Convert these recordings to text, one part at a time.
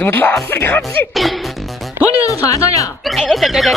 我拉屎个鸡！我你是船上呀？哎哎，对对对，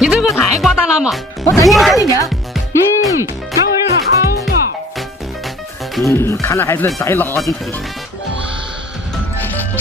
你这个太挂蛋了嘛？我等你等你。嗯，这回就是好嘛。嗯，看来还是再拿进去。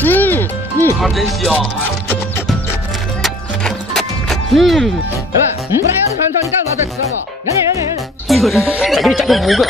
嗯嗯，真香。嗯，来，我那要是船长，你敢拿再吃吗？来来来来来，一个人，再给你加个五个。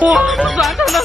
哇，船长呢？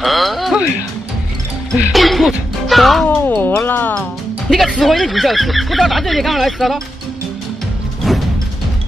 哎呀！哎，我操！烧我了！你个吃货，也不想吃？我找大姐去，刚刚来吃了。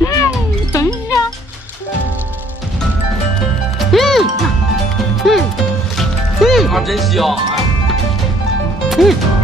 嗯，真香！嗯嗯嗯，啊，真香！哎。嗯。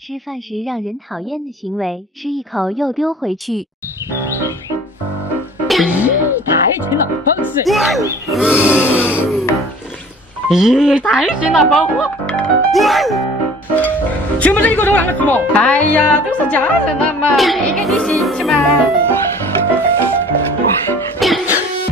吃饭时让人讨厌的行为，吃一口又丢回去。咦，太腥了，放肆。咦，太腥了，保护。全部这一个都让我吃嘛。哎呀，都是家人了嘛，没给你行起嘛。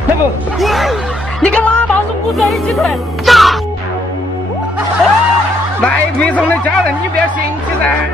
来不？你个喇叭是捂嘴鸡腿。来配送的家人，你不要嫌弃噻。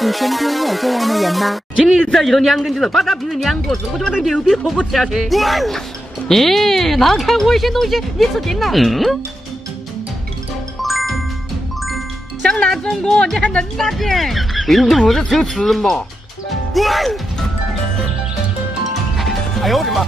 你身边有这样的人吗？今天只要遇到两根筋了，把它变成两个字，我就把这个牛逼活活吃下去。咦，那看危险东西，你吃定了。嗯，想拿走我，你还能哪点？运动物质只有吃嘛。哎呦我的妈！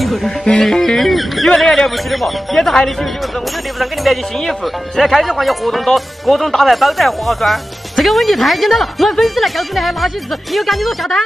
你们两个了不起的嘛？也是还能休息不是？我就地不上给你买件新衣服，现在开始环节活动多，各种大牌包仔划算。这个问题太简单了，我们粉丝来告诉你还有哪些事，你又赶紧给我下单。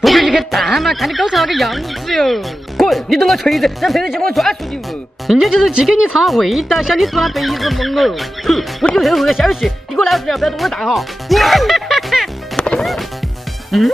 不给你个蛋嘛，看你搞成那个样子哟！滚！你等我锤子，让配得起我专属礼物。人家就是寄给你尝味道，想你做他鼻子蒙哦。哼，我就后后的消息，你给我老实点不要动我蛋哈。嗯，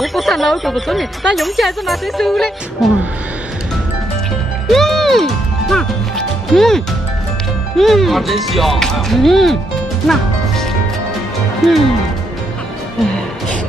你不上楼，哥哥说你知道用家是哪些书嘞？嗯，那，嗯，嗯，啊，真香，嗯，那，嗯，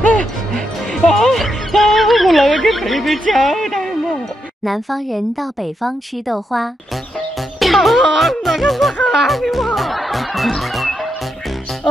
哎，啊啊，我来个陪陪家的。南方人到北方吃豆花。啊，哪个是海嘛？啊，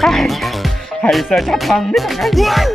哎呀，还是要加糖的才干。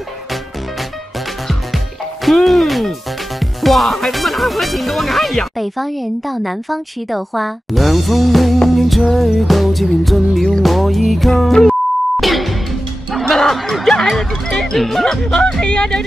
嗯，哇，还是么南方人多爱呀！北方人到南方吃豆花。风吹，我衣。这……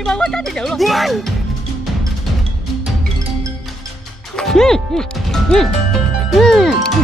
把我打的了。嗯嗯嗯嗯嗯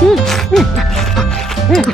嗯嗯嗯嗯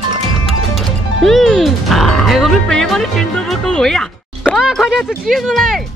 嗯哎我们北方的群众不够味呀哥快点吃鸡肉嘞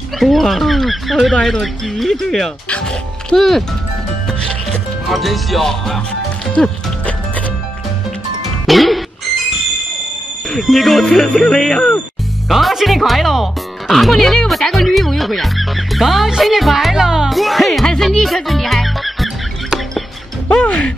哇好大一朵鸡腿呀嗯啊真香哎呀嗯嗯你给我吃成那呀哥新年快乐大过年的又不带个女朋友回来，恭喜你快乐！嘿，还是你小子厉害。哎，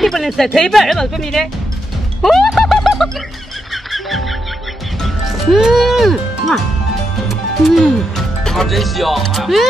你不能吃腿板二毛准备的。嗯，哇，嗯啊，真香！哎呀，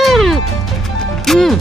嗯嗯，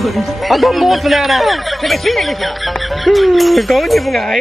啊，当么子了呢？这个新人就行了。嗯，高你不爱。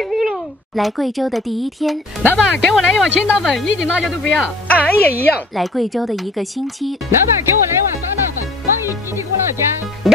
来贵州的第一天，老板给我来一碗清汤粉，一点辣椒都不要。俺也一样，来贵州的一个星期，老板给我来一碗酸辣粉，放一滴滴锅辣椒。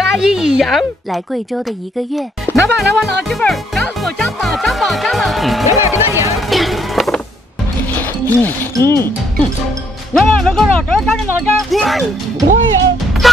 俺也一样。来贵州的一个月，老板来碗辣鸡粉，加火加大加大加辣。老板跟他讲。嗯嗯嗯，老板不够了，给我加点辣椒。我也要。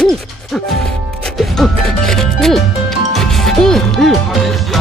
嗯嗯嗯嗯啊，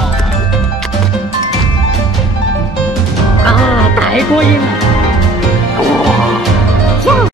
太过瘾了。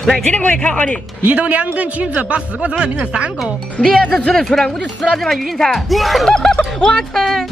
来，今天我来考下你，一动两根裙子把四个蟑螂变成三个，你要是吃得出来，我就吃了这盘鱼腥菜。完成，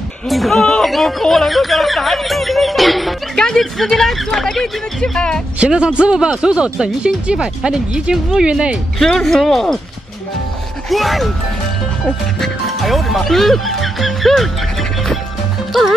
哦，不可能，我三天。赶紧吃起来，吃完再给你们鸡排。现在上支付宝搜索正新鸡排，还能立减五元呢。就是我。哎呦我的妈！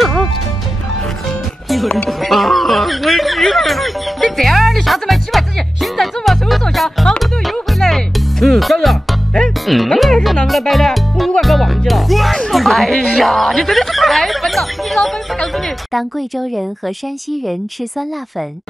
啊，你这样，你下次买鸡排之前，先在支付宝搜索下，好多都有优惠嘞。嗯，小杨，哎，刚刚还是啷个来摆的？我五万块忘记了。哎呀，你真的是太笨了！你老本事告诉你。当贵州人和山西人吃酸辣粉，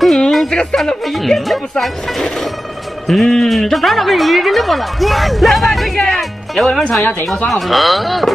嗯，这个酸辣粉一点都不酸。嗯，这酸辣粉一点都不辣。老板可以。要不你们尝一下这个酸辣粉？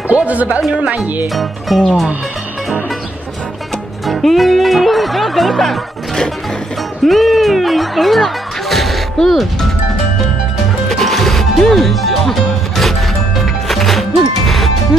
我这是包妞儿满意。哇，嗯，这个够酸。嗯，够了。嗯。真香！嗯。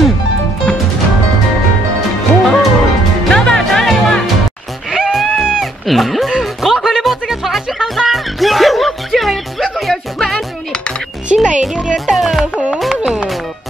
老板，再来一碗。嗯，过快的把这个串起烤噻。我竟然还有这种要求，满足你。先来溜溜豆腐乳，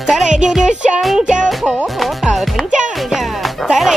再来溜溜香蕉坨坨豆藤酱酱，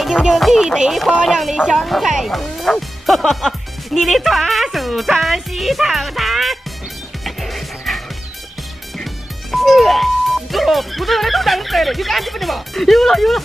再来溜溜你对花样的香菜丝，你的专属川西套餐。哦，不是那种蛋色的，有感觉不的嘛？有了有了。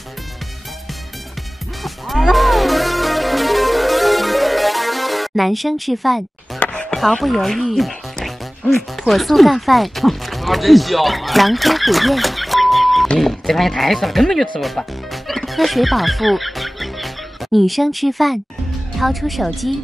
男生吃饭毫不犹豫，火速干饭，啊，真香！狼吞虎咽，嗯，这盘也太酸了，根本就吃不饱。喝水饱腹。女生吃饭，掏出手机，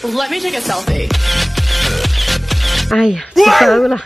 哎呀，够了。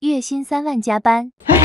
月薪三万加班，哎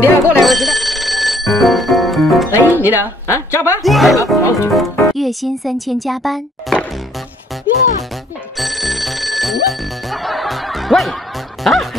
你俩给我来我去的。哎，你俩啊，加班？月薪三千加班，喂，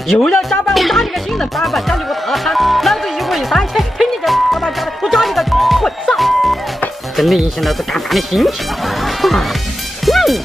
又要加班，我加你个新人板板，加你个大餐，老子一个月三千，陪你在加班加的，我加你个滚上，真的影响老子干饭的心情。嗯，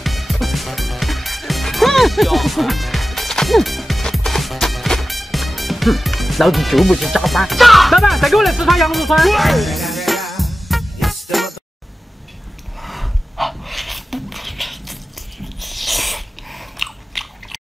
老子就不去加班。老板，再给我来十串羊肉串。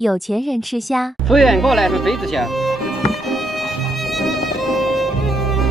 有钱人吃虾，服务员，给我来份飞子虾。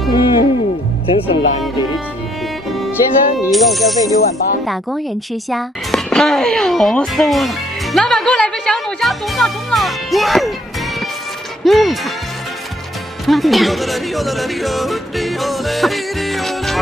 嗯，真是难得的极品。先生，你一共消费六万八。打工人吃虾，哎呀，饿死我了！老板，给我来份小龙虾，中了中了。啊，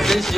真香！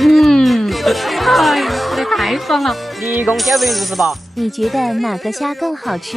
嗯，哎呀，这太爽了。你一共消费六十八。你觉得哪个虾更好吃？